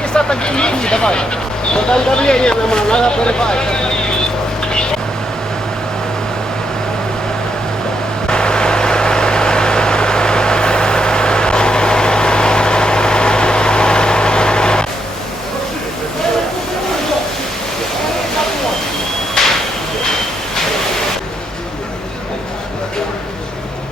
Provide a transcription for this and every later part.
50 так не давай. Давление нам надо порывать.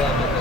realmente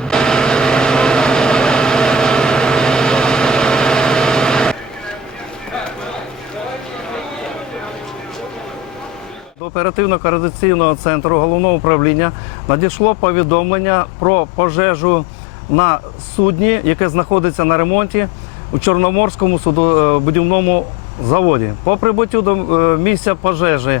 До оперативно-координаційного центру головного управління надійшло повідомлення про пожежу на судні, яке знаходиться на ремонті у Чорноморському судобудівному заводі. По прибуттю до е, місця пожежі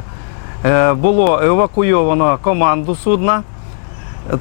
е, було евакуйовано команду судна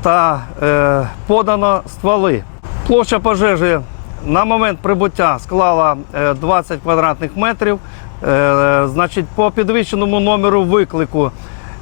та е, подано стволи. Площа пожежі на момент прибуття склала е, 20 квадратних метрів. Е, Значить, по підвищеному номеру виклику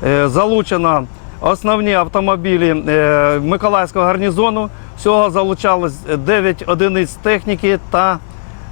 е, залучено основні автомобілі е, Миколаївського гарнізону. Всього залучалось 9 одиниць техніки та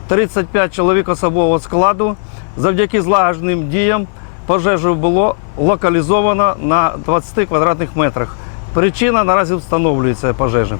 35 чоловік особового складу. Завдяки злагодженим діям пожежу було локалізовано на 20 квадратних метрах. Причина наразі встановлюється пожежі.